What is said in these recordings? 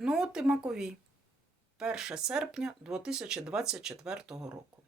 Ну, от і Маковій. 1 серпня 2024 року.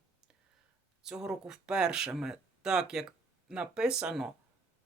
Цього року вперше ми, так як написано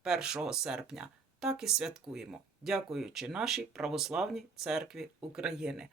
1 серпня, так і святкуємо, дякуючи нашій православній церкві України.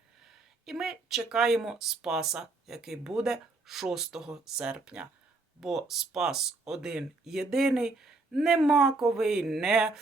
І ми чекаємо Спаса, який буде 6 серпня. Бо Спас один єдиний, не маковий, не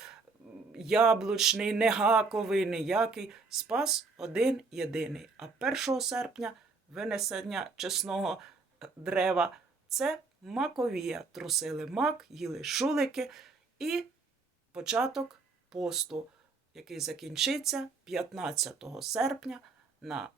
яблучний, не гаковий, ніякий. Спас один єдиний. А 1 серпня винесення чесного дерева це маковія. Трусили мак, їли шулики і початок посту, який закінчиться 15 серпня на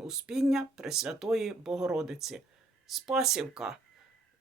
успіння Пресвятої Богородиці. Спасівка.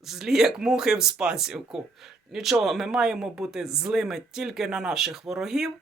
Злі, як мухи в спасівку. Нічого, ми маємо бути злими тільки на наших ворогів.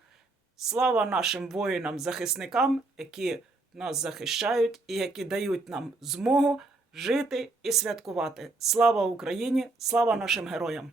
Слава нашим воїнам-захисникам, які нас захищають і які дають нам змогу жити і святкувати. Слава Україні! Слава нашим героям!